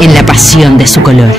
en la pasión de su color.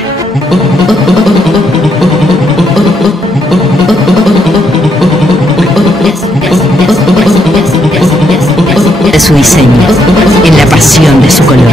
De su diseño, en la pasión de su color.